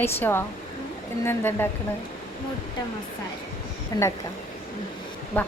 ഐശോ ഇന്നെന്താ ഉണ്ടാക്കണത് മുട്ട മസാല. ഉണ്ടാക്കാം. വാ.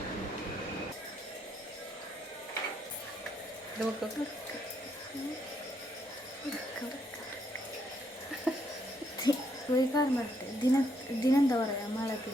ഇത് വെക്ക്. ഒരു കാര്യം പറയട്ടെ ഇതിനെ ഇതിനെന്താ പറയാ? മുളക്.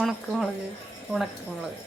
ഉണക്കമുളക് ഉണക്കമുളക്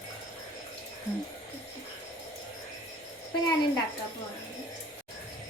ഇപ്പൊ ഞാൻ ഉണ്ടാക്കാൻ പോകുന്നത്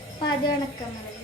അപ്പൊ അത് ഉണക്കമുളക്.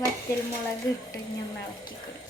വറ്റൽ മുളക് ഇട്ട് ഞാൻ ഇളക്കി കൊടുക്കും.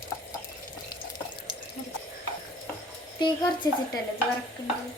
തീ കുറച്ച് വെച്ചിട്ടല്ലേ ഇത് വറക്കുന്നത്.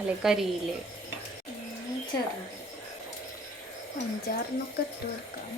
അല്ലെ കരിയിൽ ഉം, ചെറുത്. അഞ്ചാറിനൊക്കെ ഇട്ട് കൊടുക്കാം.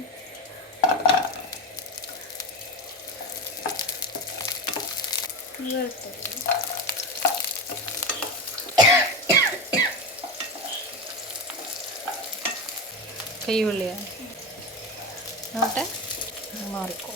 വെളുത്തുള്ളി. ഉള്ളിയാ നോട്ടെ. മാറിക്കോ.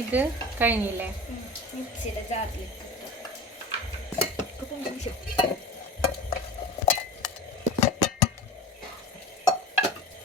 ഇത് കഴിഞ്ഞില്ലേ? മിക്സിയുടെ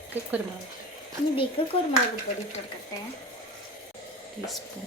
ഇത് കുരുമുളക്. ഇതിലേക്ക് കുരുമുളക് പൊടി ഇട്ട് കൊടുക്കട്ടെ. ടീസ്പൂൺ.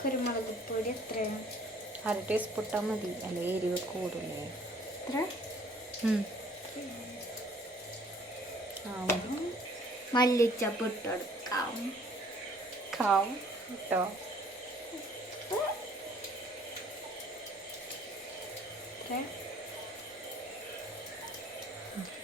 കുരുമുളക് പൊടി എത്രയാണ്? അര ടീസ്പൂൺ ഇട്ടാൽ മതി. അല്ലെ എരിവ് കൂടില്ലേ എത്ര? മല്ലിച്ചപ്പ് കാവും. കേട്ടോ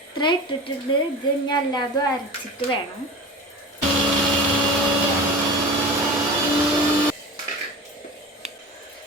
ഇത്ര ഇട്ടിട്ടുണ്ട്. ഇത് ഇനി അല്ലാതെ അരച്ചിട്ട് വേണം.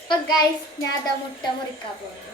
ഇപ്പൊ ഗൈസ് ഞാൻ അതാ മുട്ട മുറിക്കാൻ പോകുന്നു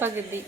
പകുതി.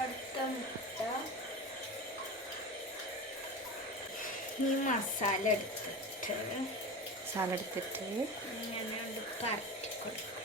അടുത്ത മുട്ട. ഈ മസാല എടുത്തിട്ട്. മസാല എടുത്തിട്ട്. ഇങ്ങനെ പരട്ടി കൊടുക്കണം.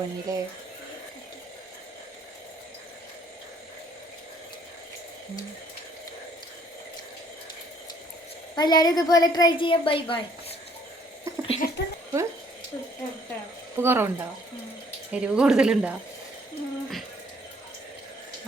പണിയില്ലേ എല്ലാവരും ഇതുപോലെ ട്രൈ ചെയ്യാം. ബൈ ബൈ ഉപ്പ് ഉപ്പ് കുറവുണ്ടോ? എരിവ് കൂടുതലുണ്ടോ?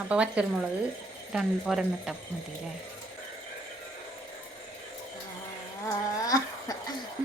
അപ്പോൾ വറ്റൽമുളക് രണ്ട് ഒരെണ്ണിട്ടം മതി. അല്ലേ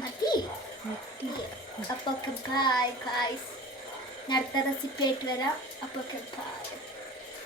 മതി അപ്പൊ ബൈ ഗൈസ് അടുത്ത റെസിപ്പി ആയിട്ട് വരാം. അപ്പൊ